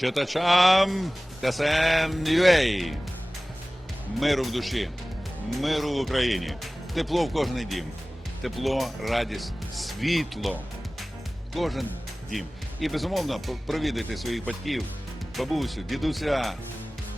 читачам ТСН.UA. Миру в душі, миру в Україні, тепло в кожний дім, тепло, радість, світло, кожен дім. І безумовно провідайте своїх батьків, бабусю, дідуся.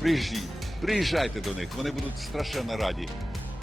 Приїжджіть, приїжджайте до них, вони будуть страшенно раді.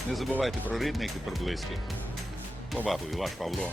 Не забувайте про рідних і про близьких. Повагою, ваш Павло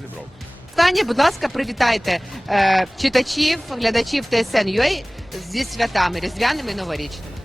Зібров. Останнє, будь ласка, привітайте е, читачів, глядачів TSN.ua зі святами різдвяними і новорічними.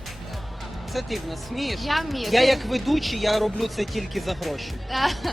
Це ти в нас вмієш? Я вмію. Я Ти- як ведучий, я роблю це тільки за гроші. Та,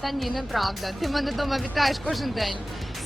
та ні, неправда. Ти мене вдома вітаєш кожен день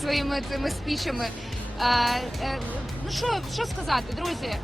своїми цими спічами. Е, е, ну що, що сказати, друзі? Е,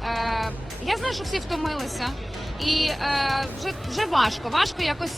я знаю, що всі втомилися, і е, вже, вже важко, важко якось.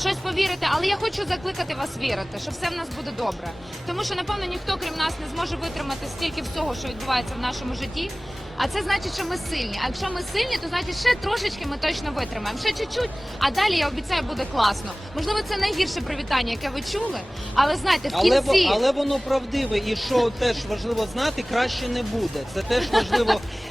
Щось повірити, але я хочу закликати вас вірити, що все в нас буде добре. Тому що, напевно, ніхто крім нас не зможе витримати стільки всього, що відбувається в нашому житті. А це значить, що ми сильні. А якщо ми сильні, то значить ще трошечки ми точно витримаємо. Ще чуть-чуть, а далі я обіцяю, буде класно. Можливо, це найгірше привітання, яке ви чули, але знаєте, в Але, во- кінці але воно правдиве, і що теж важливо знати, краще не буде. Це теж важливо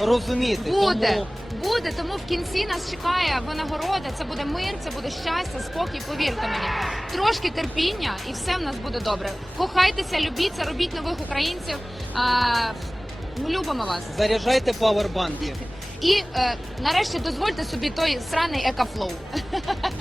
розуміти. буде, Тому буде. Тому в кінці нас чекає винагорода. Це буде мир, це буде щастя, спокій. Повірте мені, трошки терпіння, і все в нас буде добре. Кохайтеся, любіться, робіть нових українців. А, любимо вас. заряджайте павербанки. І е, нарешті дозвольте собі той сраний екафлоу.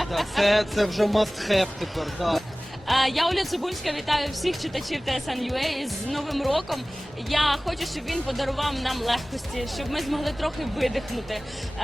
Да, це, це вже must have тепер. Да. Е, Я Оля Цибульська вітаю всіх читачів TSN.UA з Новим роком. Я хочу, щоб він подарував нам легкості, щоб ми змогли трохи видихнути,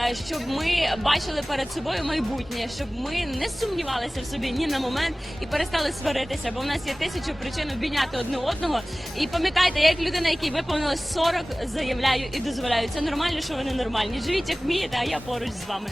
е, щоб ми бачили перед собою майбутнє, щоб ми не сумнівалися в собі ні на момент і перестали сваритися, бо в нас є тисячу причин обійняти одне одного. І пам'ятайте, я як людина, якій виповнилось 40, заявляю і дозволяю. Це нормально, що ви не нормальні. Живіть як вмієте, а я поруч з вами.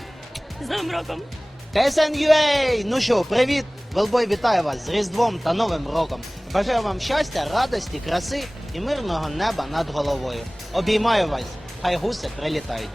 З Новим роком! TSN.UA! Ну що, привіт! Велбой вітаю вас з Різдвом та Новим роком. Бажаю вам щастя, радості, краси і мирного неба над головою. Обіймаю вас, хай гуси прилітають.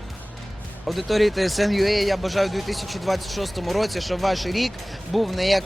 Аудиторії TSN.UA я бажаю у 2026 році, щоб ваш рік був не як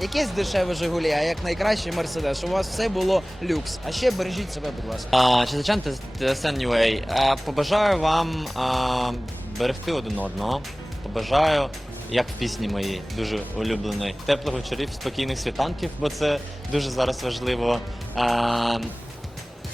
якесь дешеве Жигулі, а як найкращий Мерседес, щоб у вас все було люкс. А ще бережіть себе, будь ласка. А, читачам TSN.UA, а, побажаю вам а, берегти один одного. Побажаю, як в пісні моїй, дуже улюбленої, теплих вечорів, спокійних світанків, бо це дуже зараз важливо. А,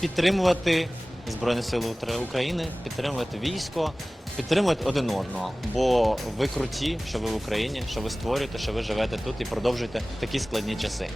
підтримувати Збройні Сили України, підтримувати військо, підтримувати один одного. Бо ви круті, що ви в Україні, що ви створюєте, що ви живете тут і продовжуєте такі складні часи.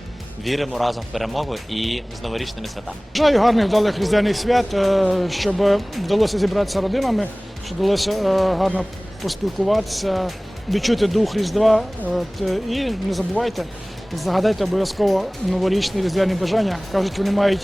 Віримо разом в перемогу і з новорічними святами. Бажаю гарних вдалих різдвяних свят, е, щоб вдалося зібратися родинами, щоб вдалося е, гарно поспілкуватися, відчути дух Різдва. от, І не забувайте, загадайте обов'язково новорічні різдвяні бажання. Кажуть, вони мають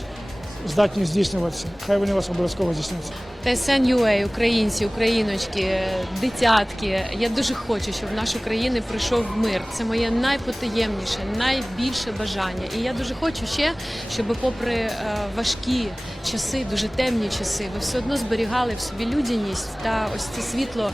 здатність здійснюватися. Хай вони вас обов'язково здійсняться. TSN.UA, українці, україночки, дитятки. Я дуже хочу, щоб в нашу країну прийшов мир. Це моє найпотаємніше, найбільше бажання. І я дуже хочу ще, щоб попри е, важкі часи, дуже темні часи, ви все одно зберігали в собі людяність та ось це світло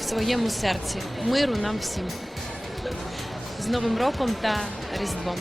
в своєму серці. Миру нам всім. З Новим роком та Різдвом.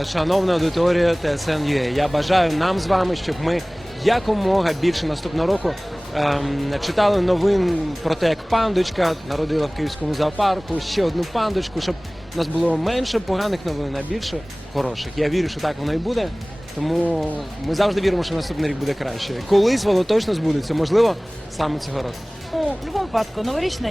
Е, Шановна аудиторія TSN.UA, я бажаю нам з вами, щоб ми якомога більше наступного року ем, читали новин про те, як пандочка народила в київському зоопарку ще одну пандочку, щоб у нас було менше поганих новин, а більше хороших. Я вірю, що так воно і буде. Тому ми завжди віримо, що наступний рік буде краще. Колись воно точно збудеться, можливо, саме цього року. Ну, в будь-якому випадку, новорічна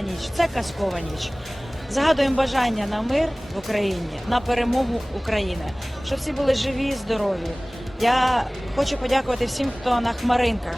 ніч це казкова ніч. Загадуємо бажання на мир в Україні, на перемогу України, щоб всі були живі, здорові. Я хочу подякувати всім, хто на хмаринках.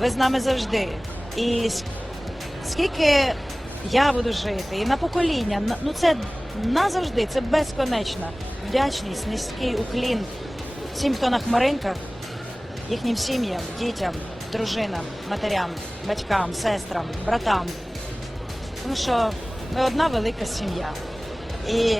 Ви з нами завжди. І скільки я буду жити, і на покоління, ну це назавжди, це безконечна вдячність, низький уклін всім, хто на хмаринках, їхнім сім'ям, дітям, дружинам, матерям, батькам, сестрам, братам. Тому що ми одна велика сім'я. І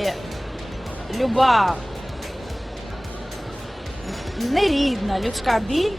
люба нерідна людська біль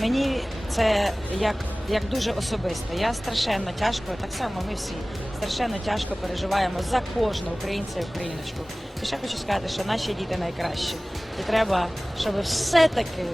мені це як, як дуже особисто. Я страшенно тяжко, так само ми всі страшенно тяжко переживаємо за кожного українця і україночку. І ще хочу сказати, що наші діти найкращі. І треба, щоб все-таки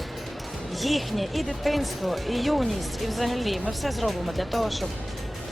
їхнє і дитинство, і юність, і взагалі ми все зробимо для того, щоб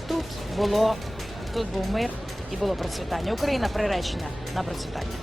тут було, тут був мир і було процвітання. Україна приречена на процвітання.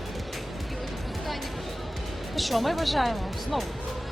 Ну що, ми вважаємо знову.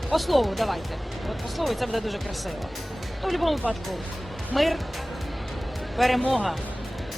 По слову, давайте. От по слову, це буде дуже красиво. То в будь-якому випадку мир, перемога.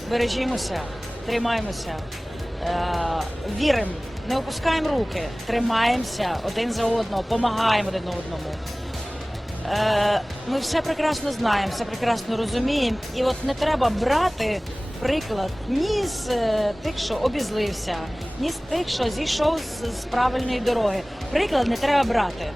Бережімося, тримаємося, е, віримо, не опускаємо руки, тримаємося один за одного, допомагаємо один одному. Е, ми все прекрасно знаємо, все прекрасно розуміємо. І от не треба брати приклад ні з е, тих, що обізлився, ні з тих, що зійшов з, з правильної дороги. Приклад не треба брати.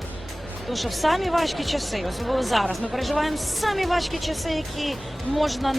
Тому що в самі важкі часи, особливо зараз, ми переживаємо самі важкі часи, які можна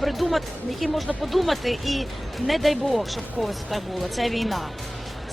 придумати, які можна подумати, і не дай Бог, щоб в когось так було. Це війна.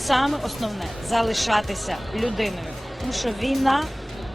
Саме основне залишатися людиною, тому що війна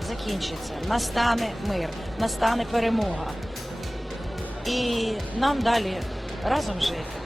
закінчиться, настане мир, настане перемога. І нам далі разом жити,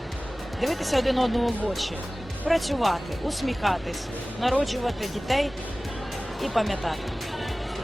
дивитися один одному в очі, працювати, усміхатись, народжувати дітей і пам'ятати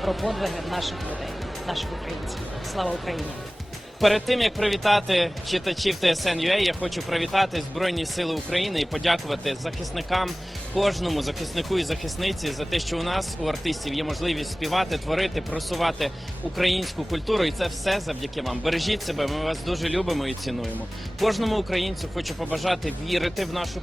про подвиги наших людей, наших українців. Слава Україні! Перед тим як привітати читачів ТСН.UA, я хочу привітати Збройні Сили України і подякувати захисникам, кожному захиснику і захисниці за те, що у нас у артистів є можливість співати, творити, просувати українську культуру, і це все завдяки вам. Бережіть себе. Ми вас дуже любимо і цінуємо. Кожному українцю хочу побажати вірити в нашу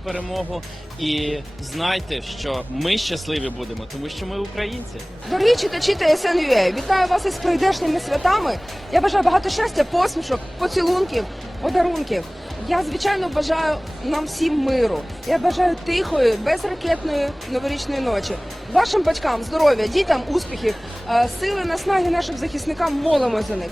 перемогу і знайте, що ми щасливі будемо, тому що ми українці. Дорогі читачі ТСН.UA, вітаю вас із прийдешніми святами. Я бажаю багато щастя, посмішок, поцілунків, подарунків. Я звичайно бажаю нам всім миру. Я бажаю тихої, безракетної новорічної ночі. Вашим батькам здоров'я, дітям успіхів, е, сили наснаги нашим захисникам молимо за них.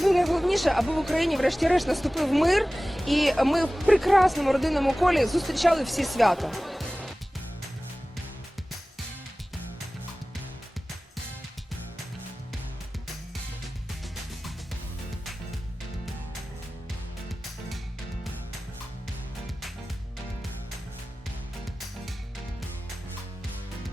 Ну і найголовніше, аби в Україні врешті-решт наступив мир, і ми в прекрасному родинному колі зустрічали всі свята.